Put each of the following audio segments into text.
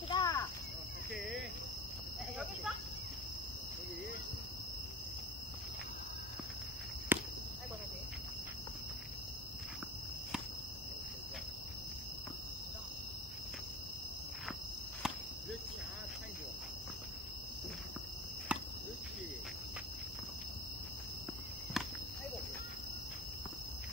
갑시다. 오케이.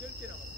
result in.